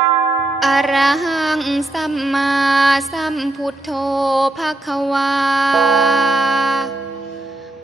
อรหังสัมมาสัมพุทโธภะคะวา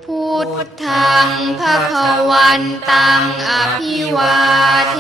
พุทธังภะคะวันตังอภิวาเท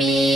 มิ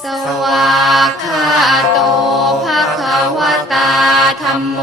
สวากขาโตภะคะวตาธัมโม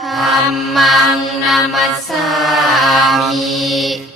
ธัมมังนามัสสามิ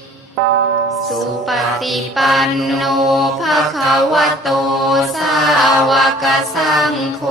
นโนภะคะวะโตสาวกสังโฆ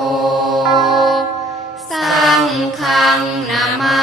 สังฆังนามา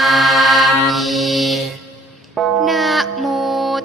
มินะโม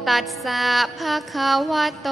ตัสสะภะคะวะโต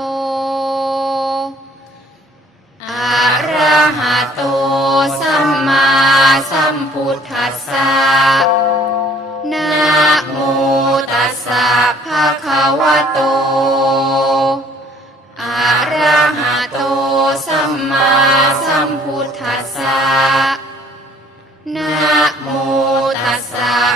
อะระหะโตสัมมาสัมพุทธัสสะนะโมตัสสะภะคะวะโต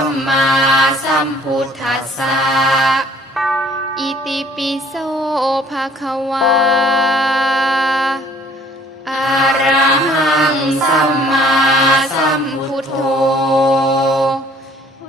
สัมมาสัมพุทธัสสะ อิติปิโสภะคะวาอะระหังสัมมาสัมพุทโธ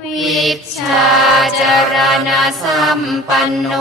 วิชชาจารณะสัมปันโน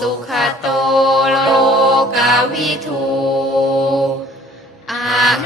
สุขโตโลกวิทู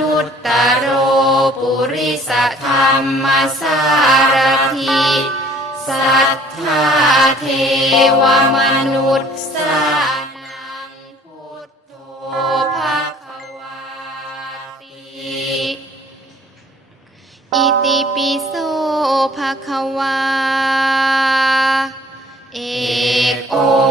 นุตตโรปุริสธรรมสารทิสัทธาเทวมนุษย์สา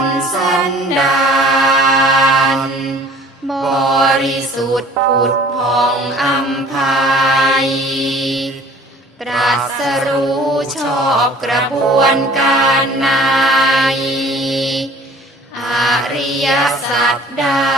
มลสันดานบริสุทธิ์ผุดผ่องอัมพายตรัสรู้ชอบกระบวนการนายอริยสัจได้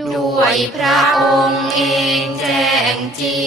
ด้วยพระองค์เองแจ้งจริ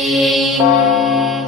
ง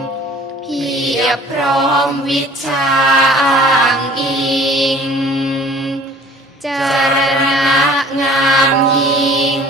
ยบพร้อมวิชาอ้างอิง จารณะงามยิ่ง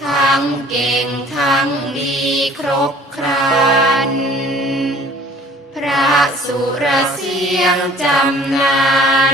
ทั้งเก่งทั้งดีครบครัน พระสุรเสียงจำนา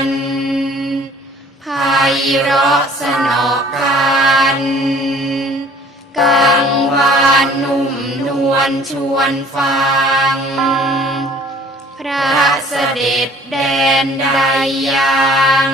นไพเราะสนอกกัน กังวานนุ่ม วลชวนฟัง พระเสด็จแดนใดยัง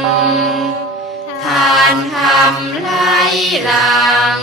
ทานทำไล่หลัง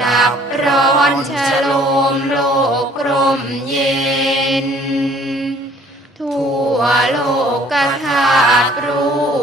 ดับร้อนชโลมโลกกรมเย็น ทั่วโลกธาตุรู้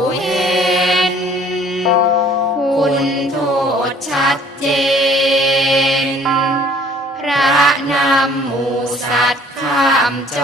นำหมูสัตว์ข้ามจ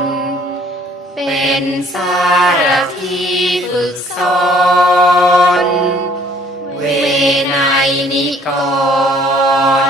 ร เป็นสารทีฝึกสอน เวไนยนิก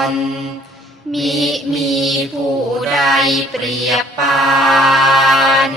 ร มิมีผู้ใดเปรียบปาน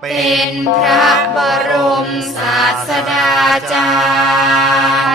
เป็นพระบรมศาสดาจา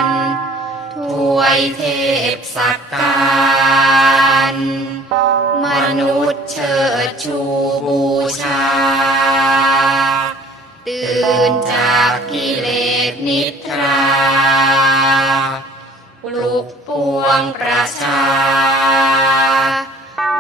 รย์ถวยเทพสักกา ปลุกปวงประชา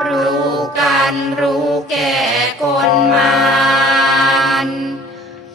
รู้กันรู้แก่กลมาน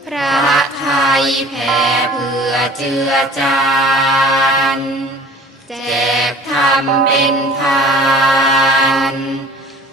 พระไทยแผ่เพื่อเจือจานแจกธรรมเป็นทาน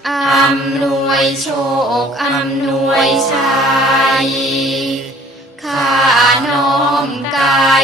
อำนวยโชคอำนวยชัย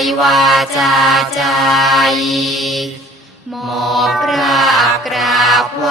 ยวาจาใจ หมอบราบกราบไหว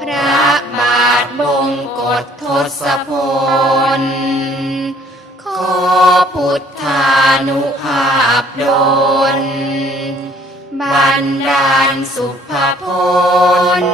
พระบาทบงกฎทศพล ขอพุทธานุภาพดลบันดาลสุภพล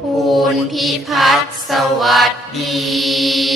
ภูนพิพัฒสวัสดี